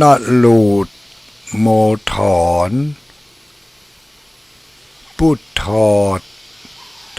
นอลูด โมถอนปุดถอด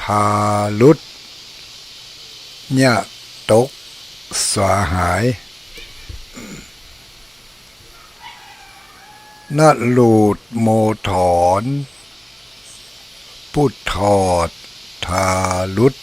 ทาลุดยะตกสวาหายนลูดโมถอนปุดถอดทาลุด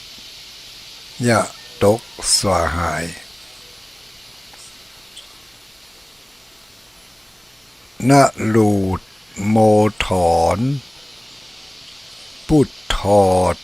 ยะตกสวาหาย นลูดโมถอน ปุดถอด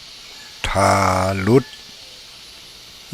ทาลุด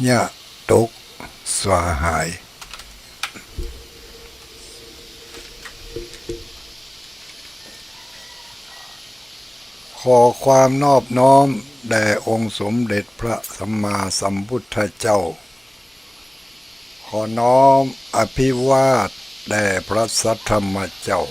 ยะตก สวาหาย ขอความนอบน้อม แด่องค์สมเด็จพระสัมมาสัมพุทธเจ้า ขอน้อมอภิวาท แด่พระสัทธรรมเจ้า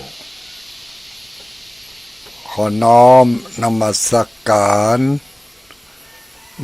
ขอน้อมนมัสการ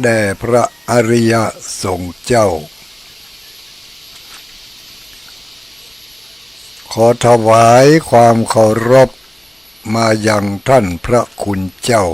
แด่พระอริยสงฆ์เจ้า ขอถวายความเคารพมายังท่านพระคุณเจ้า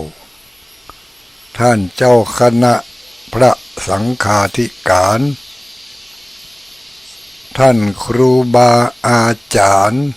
ท่านเจ้าคณะพระสังฆาธิการ ท่านครูบาอาจารย์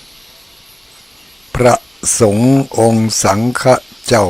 พระสงฆ์องค์สังฆเจ้า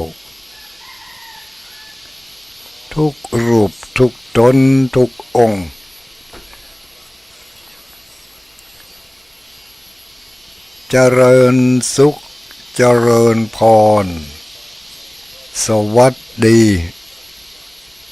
ทุกรูปทุกตนทุกองค์ เจริญสุขเจริญพร สวัสดี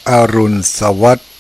อรุณสวัสดิ์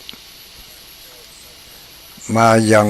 มายัง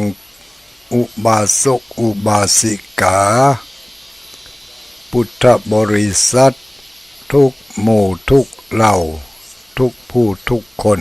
อุบาสกอุบาสิกา พุทธบริษัท ทุกหมู่ทุกเหล่า ทุกผู้ทุกคน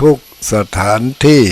ทุกสถานที่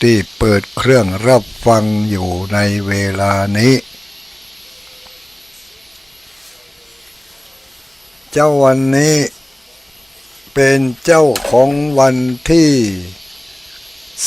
ที่เปิดเครื่องรับฟังอยู่ในเวลานี้ เจ้าวันนี้เป็นเจ้าของวันที่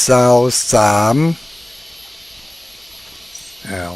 สาวสาม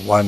วัน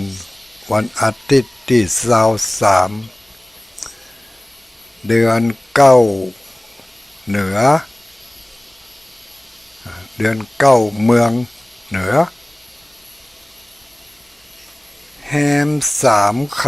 วันอาทิตย์ที่สาวสามเดือนเก้าเหนือ เดือนเก้าเมืองเหนือ แฮมสามค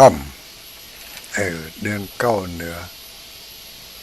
ำเออเดือนเก้าเหนือ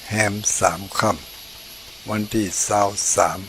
แฮมสามคำวันที่สาวสาม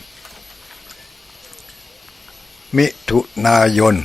มิถุนายน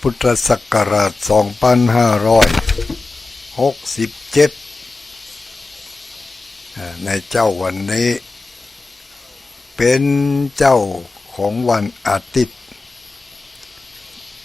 พุทธศักราชสองพันห้าร้อยหกสิบเจ็ดในเจ้าวันนี้ เป็นเจ้าของวันอาทิตย์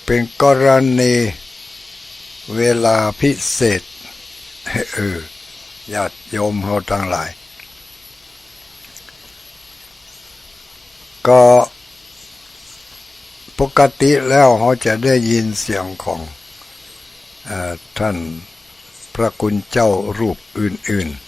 เป็นกรณีเวลาพิเศษเออญาติโยมเขาทั้งหลาย ก็ กติแล้วเขาจะได้ยินเสียงของอท่านพระคุณเจ้ารูปอื่นๆ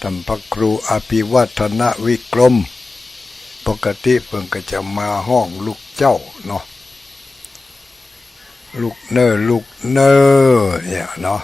ท่านพระครูอภิวัฒนวิกรม ปกติเพิ่งก็จะมาห้องลูกเจ้าเนาะลูกเนอลูกเนอเนี่ยเนาะ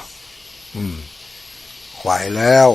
อืมขวายแล้ว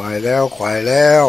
ควายแล้วควายแล้ว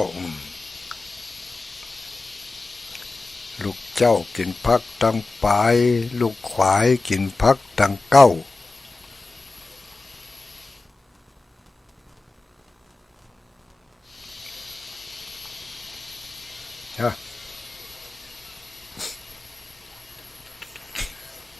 ลูกเจ้ากินพักตั้งปลาย ลูกควายกินพักตั้งเก้า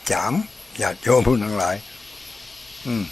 จามญาติโยมผู้ทั้งหลาย อืม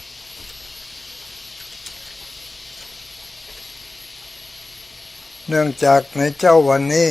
เนื่องจากในเจ้าวันนี้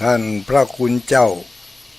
ท่านพระคุณเจ้า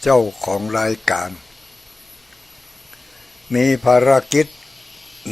เจ้าของรายการ มีภารกิจ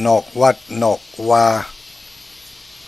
นอกวัดนอกวา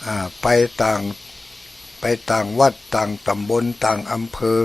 อ่าไปต่างไปต่างวัดต่างตำบลต่างอำเภอ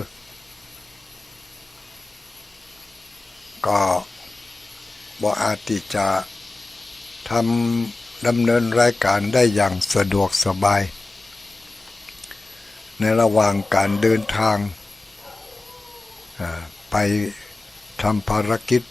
ก็บ่อาจที่จะทำดำเนินรายการได้อย่างสะดวกสบาย ในระหว่างการเดินทางไปทำภารกิจ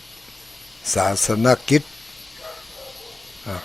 ศาสนกิจ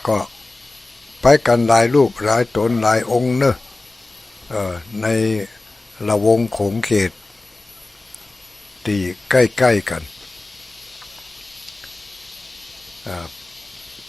ก็ไปกันหลายรูปหลายตนหลายองค์เนอะในละวงโขงเขต ที่ใกล้ ๆ กัน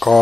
ก็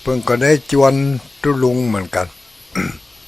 เพิ่งก็ได้จวนตุลุงเหมือนกัน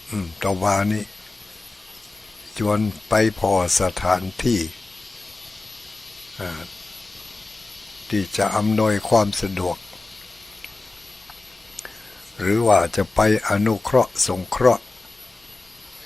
อืมตะวานี้ จวนไปพอสถานที่ที่จะอำนวยความสะดวก หรือว่าจะไปอนุเคราะห์สงเคราะห์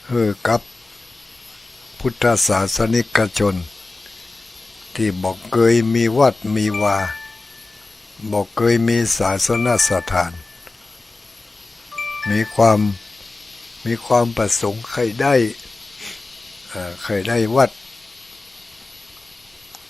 เพื่อกับพุทธศาสนิกชน ที่บอกเคยมีวัดมีวา บอกเคยมีศาสนสถาน มีความมีความประสงค์ใครได้เอ่อใครได้วัด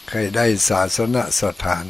ใครได้ศาสนสถาน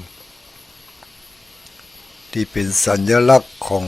ที่เป็นสัญลักษณ์ของ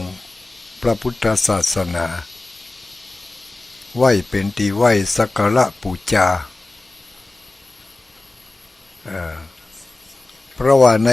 พระพุทธศาสนา ไหวเป็นตีไหวสักการะปูจา เพราะว่าใน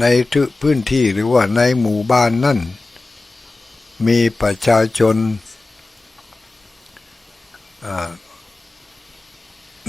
ในทุกพื้นที่หรือว่าในหมู่บ้านนั่น มีประชาชน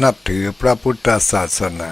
นับถือพระพุทธศาสนา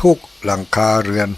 ทุกหลังคาเรือน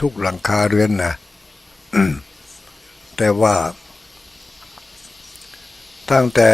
ทุกหลังคาเรือนนะแต่ว่า ตั้งแต่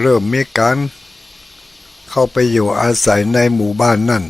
เริ่มมีการ เข้าไปอยู่อาศัยในหมู่บ้านนั่น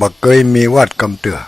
บักเคยมีวัดกำเตือ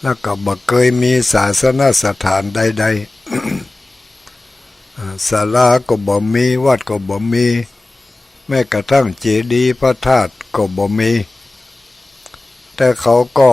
แล้วก็บักเคยมีศาสนสถานใดๆศาลาก็บ่มีวัดก็บ่มี แม้กระทั่งเจดีย์พระธาตุก็บ่มี แต่เขาก็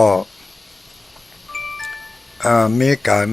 ามีการ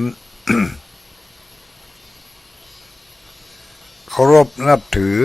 เคารพนับถือ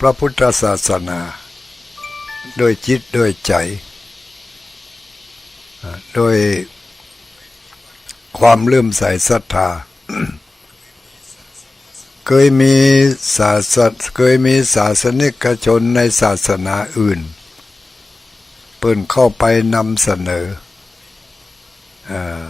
พระพุทธศาสนา โดยจิตโดยใจ โดยความเลื่อมใสศรัทธา เคยมีศาสนเคยมีศาสนิกชนในศาสนาอื่น เปิ่นเข้าไปนำเสนอออ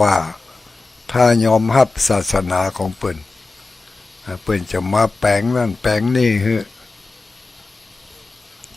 ว่าถ้ายอมรับศาสนาของเปิ่น เอ่อนจะมาแปลงนั่นแปลงนี่ฮอ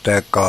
แต่ก็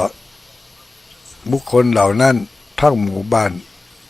บุคคลเหล่านั้นทั้งหมู่บ้าน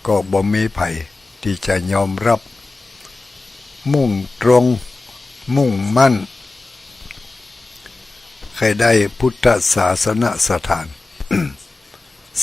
ก็บ่มีไผ่ที่จะยอมรับ มุ่งตรง มุ่งมั่น ใครได้พุทธศาสนสถาน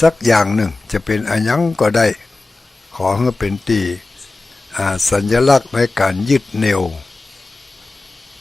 สักอย่างหนึ่งจะเป็นอันยังก็ได้ ขอให้เป็นตีอ่าสัญลักษณ์ในการยึดเหนี่ยว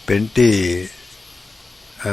เป็นตีเอ่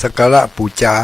สักการะปูจา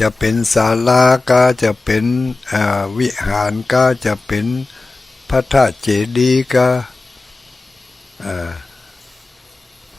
จะเป็นศาลาก็จะเป็นวิหารก็จะเป็นพระธาตุเจดีย์ก็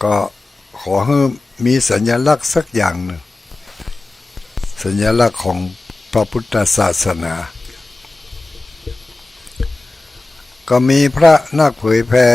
ก็ขอให้มีสัญลักษณ์สักอย่างหนึ่งสัญลักษณ์ของพระพุทธศาสนา ก็มีพระนักเผยแพร่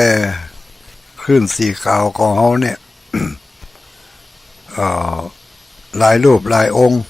คลื่นสีขาวของเขาเนี่ยหลายรูปหลายองค์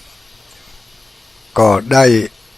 ก็ได้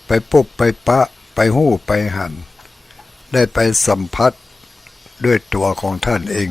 ไปพบไปปะไปหู้ไปหัน ได้ไปสัมผัสด้วยตัวของท่านเอง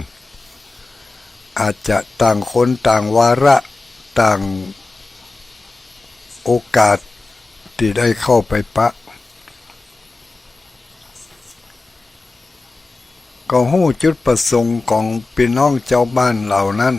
อาจจะต่างคนต่างวาระต่างโอกาสที่ได้เข้าไปปะ ก็หู้จุดประสงค์ของพี่น้องเจ้าบ้านเหล่านั้น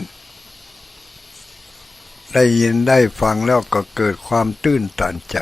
ได้ยินได้ฟังแล้วก็เกิดความตื้นตันใจ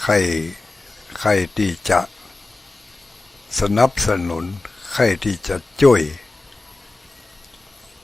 ใครใครที่จะสนับสนุน ใครที่จะช่วย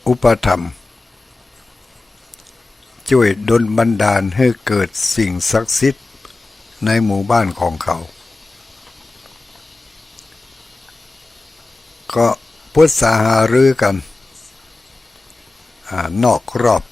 อุปถัมช่วยดลบันดาลให้เกิดสิ่งศักดิ์สิทธิ์ในหมู่บ้านของเขา ก็พุทธสาหารือกันอนอกรอบ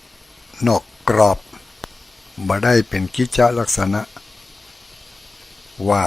นอกกรอบบ่ได้เป็นกิจลักษณะ ว่า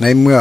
ในเมื่อ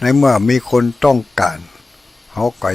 ในเมื่อมีคนต้องการเขาก็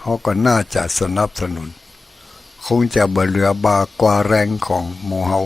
เขาก็น่าจะสนับสนุน คงจะบเหลือบากว่าแรงของหมู่เฮา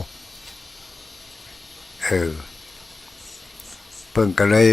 เออเพิ่งก็เลย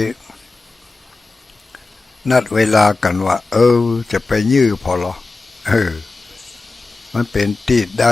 นัดเวลากันว่า เออ จะไปยื้อพอหรอเออ มันเป็นตีดใด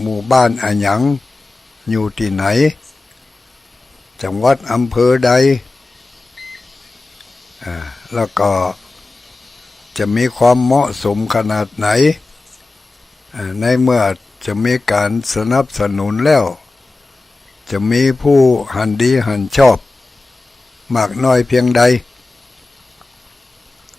หมู่บ้านอันหยัง อยู่ที่ไหน จังหวัดอำเภอใดอ่าแล้วก็จะมีความเหมาะสมขนาดไหนอ่าในเมื่อจะมีการสนับสนุนแล้ว จะมีผู้หันดีหันชอบ มากน้อยเพียงใด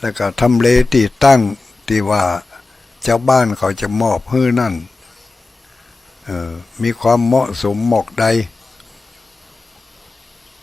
แล้วก็ทำเลที่ตั้งที่ว่าเจ้าบ้านเขาจะมอบให้นั่นออมีความเหมาะสมหมอกใด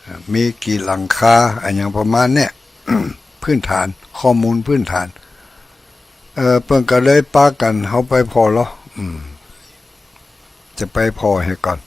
ออมีกี่หลังคาอันอย่างประมาณเนี้ยพื้นฐานข้อมูลพื้นฐาน เออเพิ่งก็เลยป้ากันเขาไปพอเหรออืมจะไปพอให้ก่อน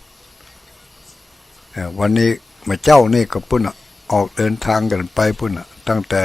ออวันนี้ มาเจ้านี่ก็ปุ่นอะออกเดินทางกันไปปุ่นอะตั้งแต่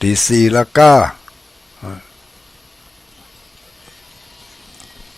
ตีสี่ละก้า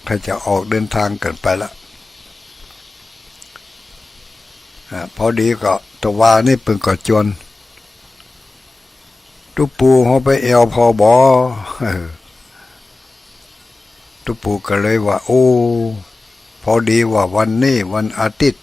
ถ้าจะออกเดินทางกันไปละอ่าพอดีก็ตะวานี่เพิ่งก็จวนตุปูเขาไปเอวพอบอเออตุปูก็เลยว่า โอ้ พอดีว่าวันนี้วันอาทิตย์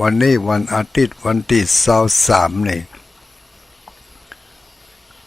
วันนี้วันอาทิตย์วันที่เสาสามนี่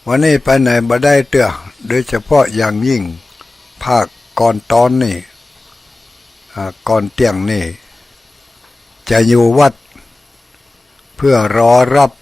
วันนี้ไปไหนบ่ได้เตือโดยเฉพาะอย่างยิ่ง ภาคก่อนตอนนี่ก่อนเตียงนี่ จะอยู่วัด เพื่อรอรับ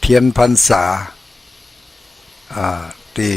เทียนพรรษาที่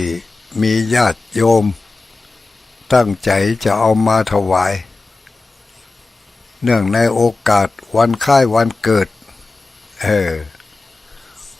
มีญาติโยม ตั้งใจจะเอามาถวาย เนื่องในโอกาสวันค่ายวันเกิด เออ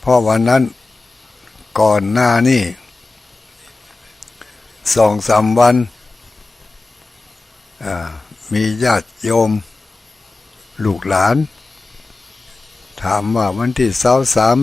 เพราะวันนั้นก่อนหน้านี่สองสามวัน มีญาติโยม ลูกหลาน ถามว่าวันที่เสาสาม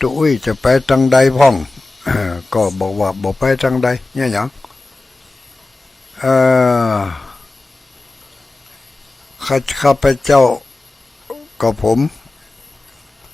ตุ้ยจะไปทางใดพ่องก็บอกว่าบอกไปทางใดเนี่ยยังเออ ข้าพเจ้าก็ผม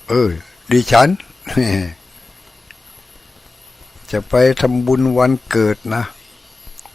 เออ ดิฉัน จะไปทำบุญวันเกิดนะ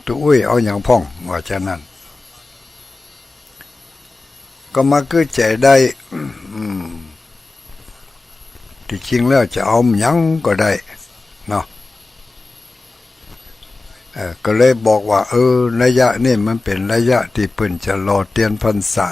ตุ้ยเอาอย่างพ่องว่าจะนั่น ก็มาคือใจได้ที่จริงแล้วจะเอาหยังก็ได้เนาะเออ ก็เลยบอกว่า เออ ระยะนี่มันเป็นระยะที่เพิ่นจะรอเตียนพรรษา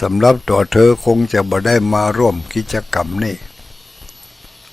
สำหรับตัวเธอคงจะบ่ได้มาร่วมกิจกรรมนี่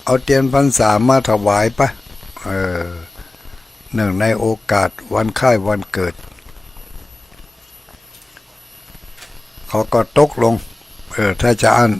เอาเตียนพรรษามาถวายปะเออเนื่งในโอกาสวันค่ายวันเกิด เขาก็ตกลง เออ ถ้าจะอัน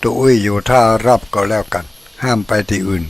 ตัวอุ้ยอยู่ท่ารับก็แล้วกัน ห้ามไปที่อื่น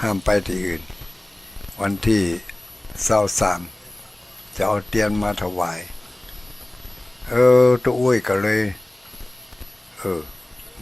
ห้ามไปที่อื่น วันที่เศร้าสามจะเอาเตียนมาถวาย เออตัวอุ้ยก็เลย เออ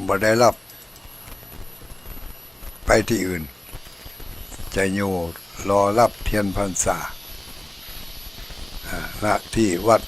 บ่ได้รับ ไปที่อื่น จะอยู่รอรับเทียนพรรษาณที่วัด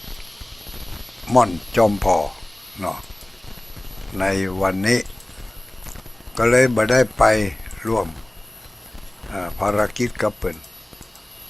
ม่อนจอมพอเนาะในวันนี้ ก็เลยบ่ได้ไปร่วม ภารกิจกับเปิ่น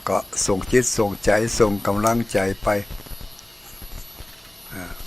ก็ส่งจิตส่งใจส่งกำลังใจไป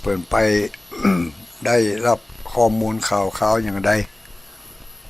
เปิ่นไปได้รับข้อมูลข่าวข่าวอย่างใด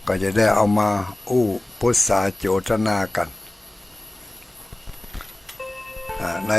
ก็จะได้เอามาอู้พุทธาโจทนากันใน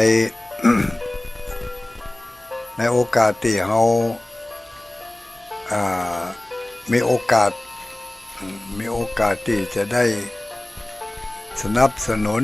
ในโอกาสที่เราอ่ามีโอกาสมีโอกาสที่จะได้ สนับสนุน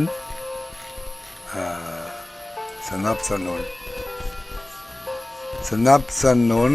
สนับสนุน สนับสนุน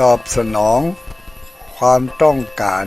ตอบสนองความต้องการ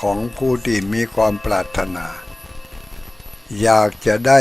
ของผู้ที่มีความปรารถนา อยากจะได้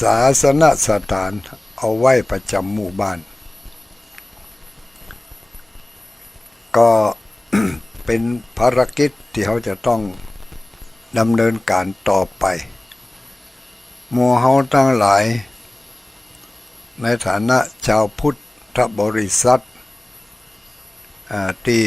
ศาสนสถานเอาไว้ประจำหมู่บ้าน ก็ เป็นภารกิจที่เขาจะต้องดำเนินการต่อไปมู่เฮาทั้งหลาย ในฐานะชาวพุทธบริษัทที่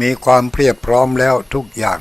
มีความเพียบพร้อมแล้วทุกอย่าง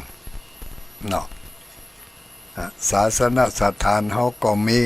เนาะศาสนสถานเขาก็มี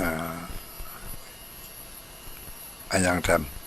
ออะอย่างทำ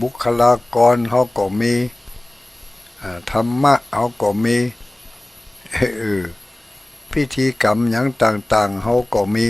บุคลากรเขาก็มีธรรมะเขาก็มีเออพิธีกรรมอย่างต่าง ๆเขาก็มี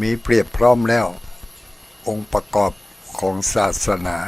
มีเปรียบพร้อมแล้ว องค์ประกอบของศาสนา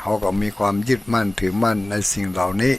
เขาก็มีความยึดมั่นถือมั่นในสิ่งเหล่านี้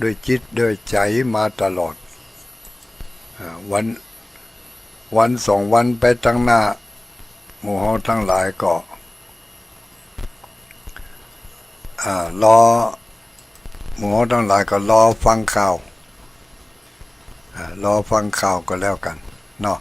ด้วยจิตด้วยใจมาตลอดวันวันสองวันไปตั้งหน้า หมู่เฮาทั้งหลายก็อ่ารอหมู่เฮาทั้งหลายก็รอฟังข่าวอ่ารอฟังข่าวก็แล้วกันเนาะ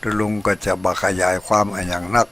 ตลุงก็จะบขยายความอนอย่างนัก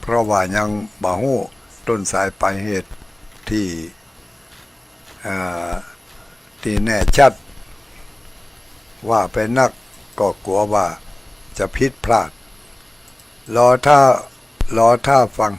เพราะว่ายังบ่ฮู้ต้นสายปลายเหตุที่อ่าที่แน่ชัด ว่าเป็นนักก็กลัวว่าจะผิดพลาด รอถ้ารอถ้าฟัง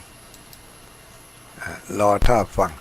รอถ้าฟัง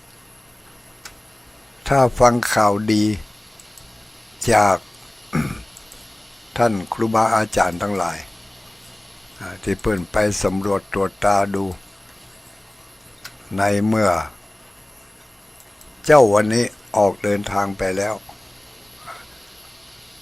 ถ้าฟังข่าวดี จากท่านครูบาอาจารย์ทั้งหลาย ที่เปิ่นไปสำรวจตรวจตาดู ในเมื่อ เจ้าวันนี้ออกเดินทางไปแล้ว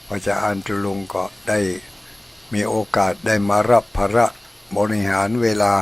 พระอาจารย์จุลุงก็ได้มีโอกาสได้มารับภาระ บริหารเวลา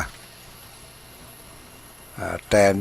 แทน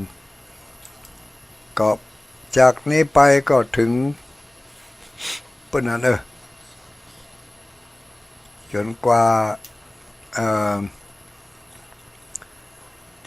ก็จากนี้ไปก็ถึงปนันเออจนกว่า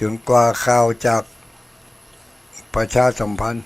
จนกว่าข่าวจากประชาสัมพันธ์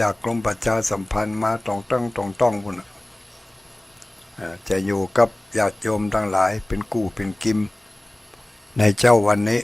จากกรมประชาสัมพันธ์มาตรงต้องตรงต้องพุ่นจะอยู่กับญาติโยมทั้งหลายเป็นกู้เป็นกิม ในเจ้าวันนี้